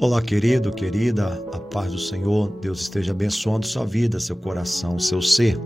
Olá, querido, querida, a paz do Senhor, Deus esteja abençoando sua vida, seu coração, seu ser.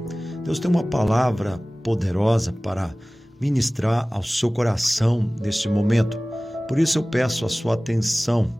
Deus tem uma palavra poderosa para ministrar ao seu coração neste momento. Por isso eu peço a sua atenção,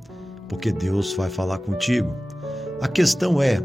porque Deus vai falar contigo. A questão é: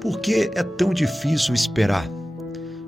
por que é tão difícil esperar?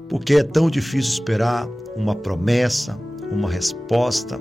Por que é tão difícil esperar uma promessa, uma resposta?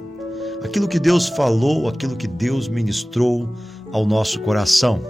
Aquilo que Deus falou, aquilo que Deus ministrou, ao nosso coração.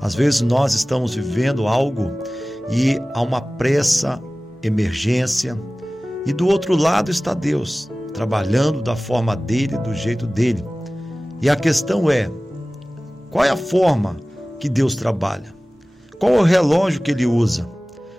Às vezes nós estamos vivendo algo e há uma pressa, emergência, e do outro lado está Deus, trabalhando da forma dele, do jeito dele. E a questão é: qual é a forma que Deus trabalha? Qual é o relógio que ele usa?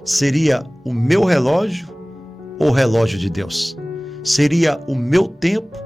Seria o meu relógio ou o relógio de Deus? Seria o meu tempo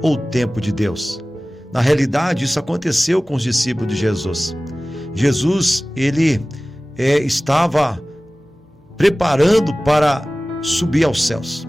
ou o tempo de Deus? Na realidade, isso aconteceu com os discípulos de Jesus. Jesus, ele é, estava preparando para subir aos céus.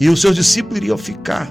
E os seus discípulos iriam ficar.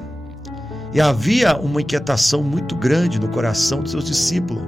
E havia uma inquietação muito grande no coração dos seus discípulos.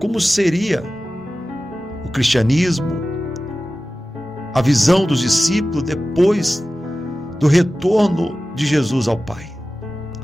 Como seria o cristianismo, a visão dos discípulos depois do retorno de Jesus ao Pai?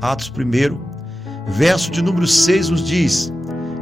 Atos 1, verso de número 6 nos diz: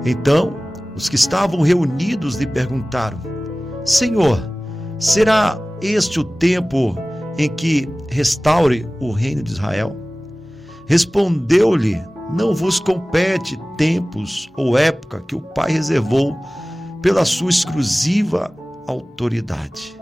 Então os que estavam reunidos lhe perguntaram: Senhor, será este o tempo em que restaure o reino de Israel? Respondeu-lhe: Não vos compete tempos ou época que o Pai reservou pela sua exclusiva autoridade.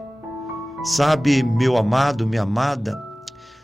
Sabe, meu amado, minha amada,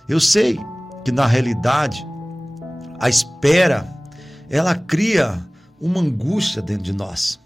eu sei que na realidade a espera, ela cria uma angústia dentro de nós,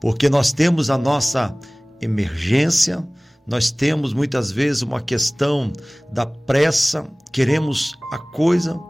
porque nós temos a nossa emergência, nós temos muitas vezes uma questão da pressa, queremos a coisa,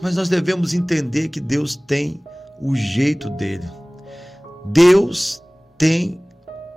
mas nós devemos entender que Deus tem o jeito dele. Deus tem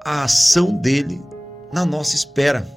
a ação dele na nossa espera.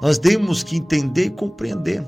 Nós temos que entender e compreender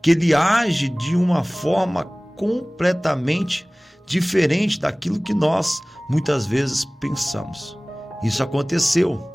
que ele age de uma forma completamente diferente daquilo que nós muitas vezes pensamos. Isso aconteceu.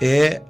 É,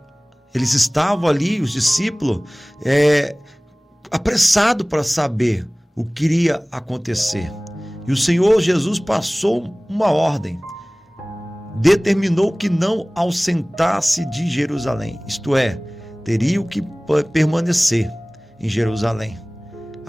eles estavam ali, os discípulos, é, apressados para saber o que iria acontecer. E o Senhor Jesus passou uma ordem. Determinou que não ausentasse de Jerusalém, isto é, teriam que permanecer em Jerusalém.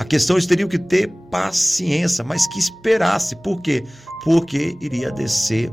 A questão eles teriam que ter paciência, mas que esperasse. Por quê? Porque iria descer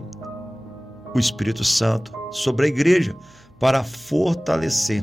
o Espírito Santo sobre a igreja para fortalecer.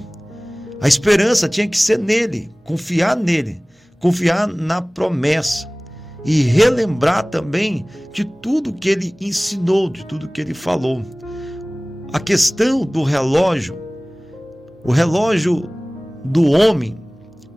A esperança tinha que ser nele, confiar nele, confiar na promessa e relembrar também de tudo que ele ensinou, de tudo que ele falou. A questão do relógio, o relógio do homem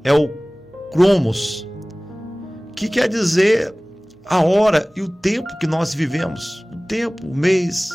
é o cromos, que quer dizer a hora e o tempo que nós vivemos, o tempo, o mês,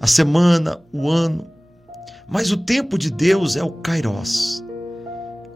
a semana, o ano. Mas o tempo de Deus é o Kairos.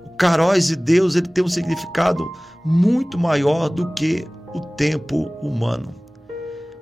O Kairos de Deus ele tem um significado muito maior do que o tempo humano.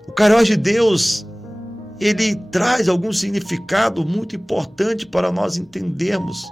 O Kairos de Deus ele traz algum significado muito importante para nós entendermos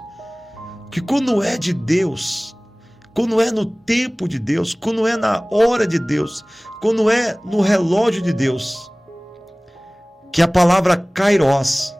que quando é de Deus, quando é no tempo de Deus, quando é na hora de Deus, quando é no relógio de Deus, que a palavra kairos,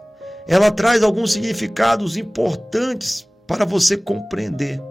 ela traz alguns significados importantes para você compreender.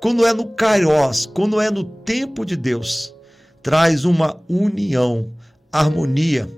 Quando é no kairos, quando é no tempo de Deus, traz uma união, harmonia,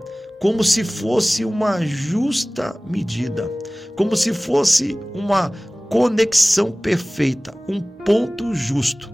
como se fosse uma justa medida, como se fosse uma conexão perfeita, um ponto justo.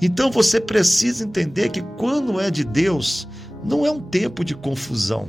Então você precisa entender que quando é de Deus, não é um tempo de confusão,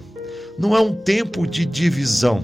não é um tempo de divisão,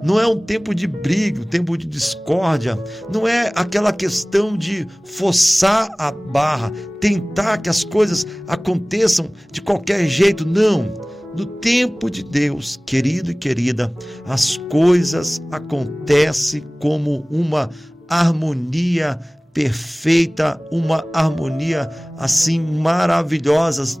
não é um tempo de briga, um tempo de discórdia, não é aquela questão de forçar a barra, tentar que as coisas aconteçam de qualquer jeito, não. No tempo de Deus, querido e querida, as coisas acontecem como uma harmonia perfeita, uma harmonia assim maravilhosa.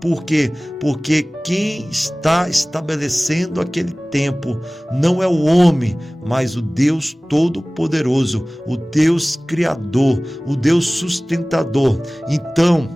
Por quê? Porque quem está estabelecendo aquele tempo não é o homem, mas o Deus Todo-Poderoso, o Deus Criador, o Deus sustentador. Então,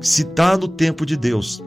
se está no tempo de Deus,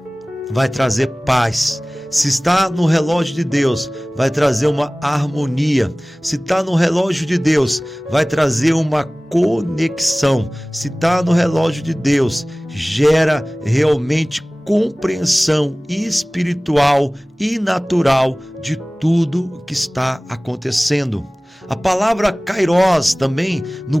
vai trazer paz, se está no relógio de Deus, vai trazer uma harmonia. Se está no relógio de Deus, vai trazer uma conexão. Se está no relógio de Deus, gera realmente compreensão espiritual e natural de tudo que está acontecendo. A palavra kairos também no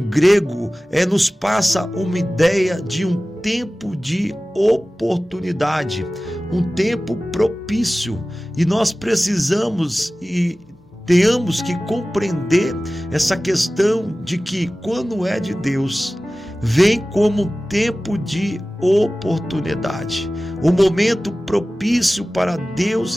grego é nos passa uma ideia de um tempo de oportunidade, um tempo propício, e nós precisamos e temos que compreender essa questão de que quando é de Deus, vem como tempo de oportunidade, o momento propício para Deus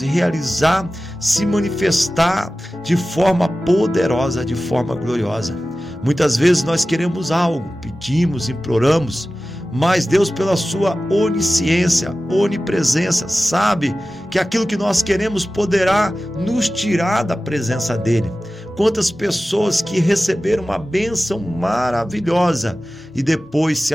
realizar, se manifestar de forma poderosa, de forma gloriosa. Muitas vezes nós queremos algo, pedimos, imploramos, mas Deus, pela sua onisciência, onipresença, sabe que aquilo que nós queremos poderá nos tirar da presença dele. Quantas pessoas que receberam uma bênção maravilhosa e depois se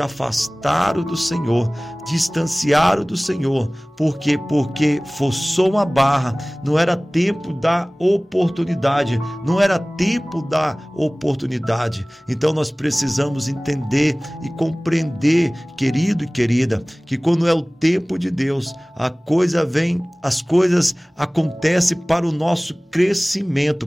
afastaram do Senhor, distanciaram do Senhor, porque porque forçou uma barra, não era tempo da oportunidade, não era tempo da oportunidade. Então nós precisamos entender e compreender, querido e querida, que quando é o tempo de Deus, a coisa vem, as coisas acontecem para o nosso crescimento,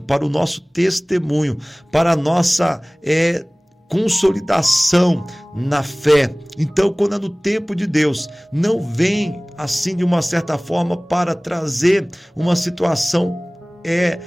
para o nosso testemunho, para a nossa é, consolidação na fé. Então, quando é no tempo de Deus, não vem assim de uma certa forma para trazer uma situação é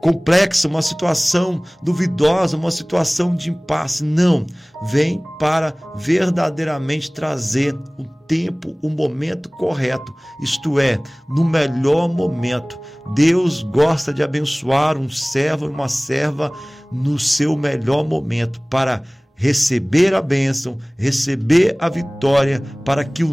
complexa, uma situação duvidosa, uma situação de impasse. Não, vem para verdadeiramente trazer o tempo, o momento correto, isto é, no melhor momento. Deus gosta de abençoar um servo e uma serva no seu melhor momento para receber a bênção, receber a vitória, para que o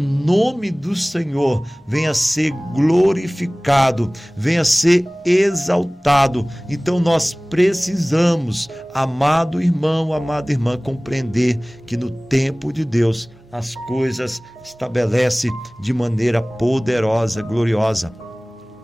nome do Senhor venha a ser glorificado, venha ser exaltado. Então nós precisamos, amado irmão, amada irmã, compreender que no tempo de Deus as coisas estabelece de maneira poderosa, gloriosa.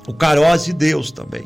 O caroz de Deus também.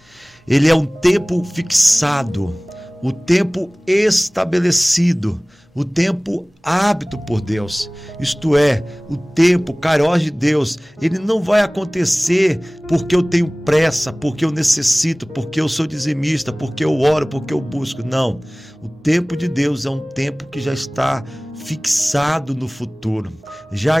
Ele é um tempo fixado o tempo estabelecido, o tempo hábito por Deus. Isto é, o tempo caros de Deus, ele não vai acontecer porque eu tenho pressa, porque eu necessito, porque eu sou dizimista, porque eu oro, porque eu busco. Não. O tempo de Deus é um tempo que já está fixado no futuro, já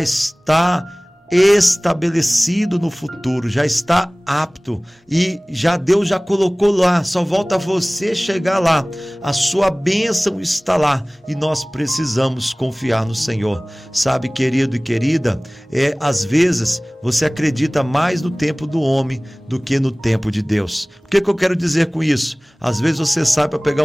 está estabelecido no futuro, já está apto e já Deus já colocou lá, só volta você chegar lá. A sua bênção está lá e nós precisamos confiar no Senhor. Sabe, querido e querida, é às vezes você acredita mais no tempo do homem do que no tempo de Deus. O que, que eu quero dizer com isso? Às vezes você sai para pegar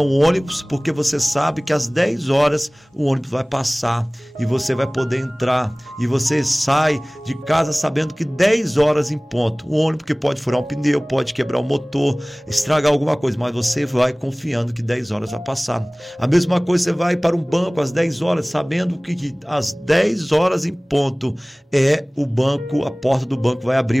um ônibus porque você sabe que às 10 horas o ônibus vai passar e você vai poder entrar e você sai de de casa sabendo que 10 horas em ponto, o ônibus que pode furar um pneu, pode quebrar o um motor, estragar alguma coisa, mas você vai confiando que 10 horas vai passar. A mesma coisa você vai para um banco às 10 horas, sabendo que, às 10 horas em ponto é o banco, a porta do banco vai abrir,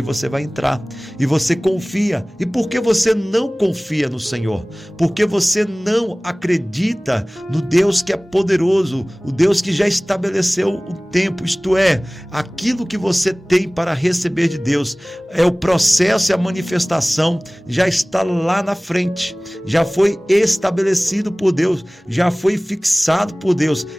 você vai entrar. E você confia. E por que você não confia no Senhor? Porque você não acredita no Deus que é poderoso, o Deus que já estabeleceu o tempo, isto é, aquilo que você você tem para receber de Deus. É o processo e a manifestação já está lá na frente, já foi estabelecido por Deus, já foi fixado por Deus.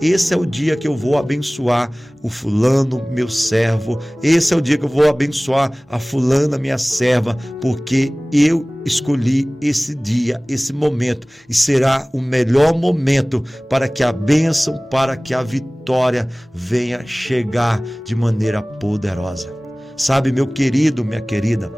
Esse é o dia que eu vou abençoar o fulano, meu servo. Esse é o dia que eu vou abençoar a fulana, minha serva, porque eu escolhi esse dia, esse momento, e será o melhor momento para que a bênção, para que a vitória venha chegar de maneira poderosa. Sabe, meu querido, minha querida,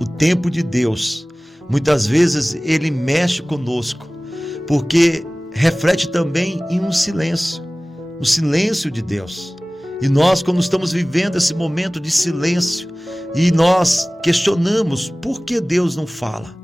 o tempo de Deus, muitas vezes ele mexe conosco, porque reflete também em um silêncio. no silêncio de Deus. E nós, quando estamos vivendo esse momento de silêncio, e nós questionamos por que Deus não fala,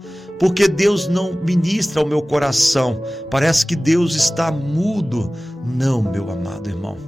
por que Deus não ministra ao meu coração, parece que Deus está mudo. Não, meu amado irmão.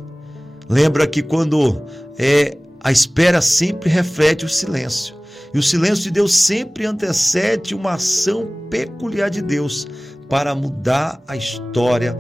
Lembra que quando é a espera sempre reflete o silêncio. E o silêncio de Deus sempre antecede uma ação peculiar de Deus para mudar a história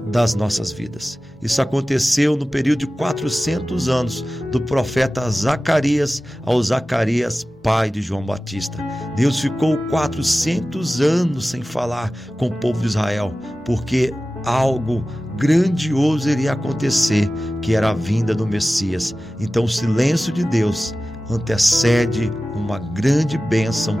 das nossas vidas. Isso aconteceu no período de 400 anos do profeta Zacarias ao Zacarias, pai de João Batista. Deus ficou 400 anos sem falar com o povo de Israel, porque algo grandioso iria acontecer, que era a vinda do Messias. Então o silêncio de Deus antecede uma grande bênção,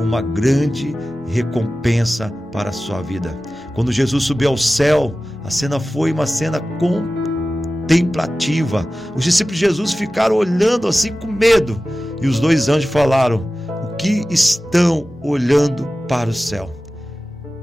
uma grande recompensa para a sua vida. Quando Jesus subiu ao céu, a cena foi uma cena contemplativa. Os discípulos de Jesus ficaram olhando assim com medo, e os dois anjos falaram: O que estão olhando para o céu?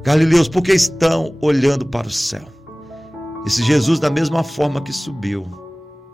Galileus, por que estão olhando para o céu? Esse Jesus, da mesma forma que subiu,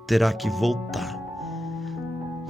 terá que voltar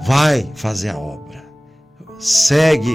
vai fazer a obra. Segue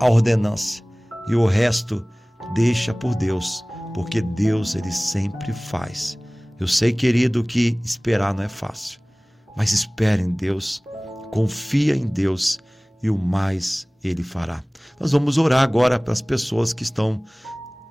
a ordenança e o resto deixa por Deus, porque Deus ele sempre faz. Eu sei, querido, que esperar não é fácil, mas espere em Deus, confia em Deus e o mais ele fará. Nós vamos orar agora para as pessoas que estão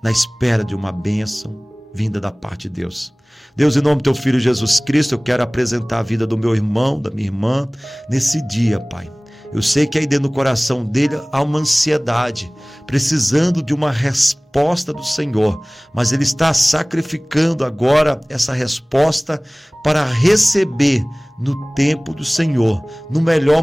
na espera de uma bênção vinda da parte de Deus. Deus, em nome do teu filho Jesus Cristo, eu quero apresentar a vida do meu irmão, da minha irmã, nesse dia, Pai. Eu sei que aí dentro do coração dele há uma ansiedade, precisando de uma resposta do Senhor, mas ele está sacrificando agora essa resposta para receber no tempo do Senhor, no melhor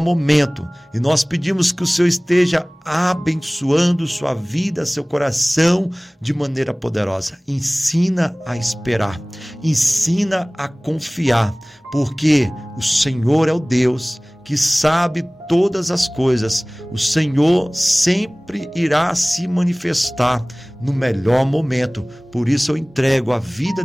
momento. E nós pedimos que o Senhor esteja abençoando sua vida, seu coração de maneira poderosa. Ensina a esperar, ensina a confiar, porque o Senhor é o Deus que sabe todas as coisas. O Senhor sempre irá se manifestar no melhor momento. Por isso eu entrego a vida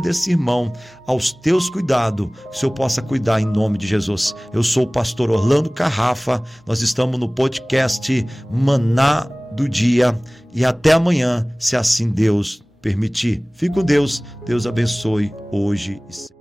desse irmão aos teus cuidados, que Senhor possa cuidar em nome de Jesus. Eu sou o pastor Orlando Carrafa. Nós estamos no podcast Maná do Dia e até amanhã, se assim Deus permitir. Fique com Deus. Deus abençoe hoje e sempre.